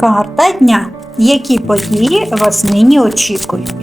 Карта дня. Які події вас нині очікують?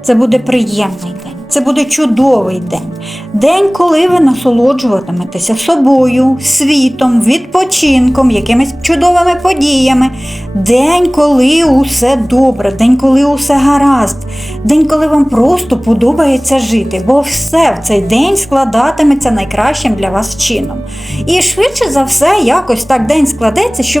Це буде приємний день, це буде чудовий день. День, коли ви насолоджуватиметеся собою, світом, відпочинком, якимись чудовими подіями. День, коли усе добре, день, коли усе гаразд, день, коли вам просто подобається жити, бо все в цей день складатиметься найкращим для вас чином. І швидше за все, якось так день складеться, що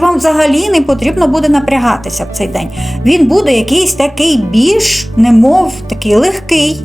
вам взагалі не потрібно буде напрягатися в цей день. Він буде якийсь такий більш, немов такий легкий,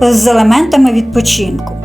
з елементами відпочинку.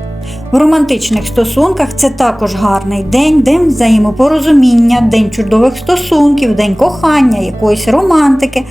В романтичних стосунках це також гарний день, день взаємопорозуміння, день чудових стосунків, день кохання, якоїсь романтики,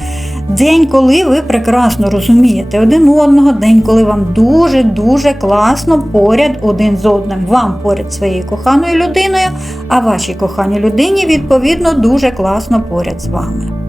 день, коли ви прекрасно розумієте один одного, день, коли вам дуже-дуже класно поряд один з одним. Вам поряд своєю коханою людиною, а вашій коханій людині, відповідно, дуже класно поряд з вами.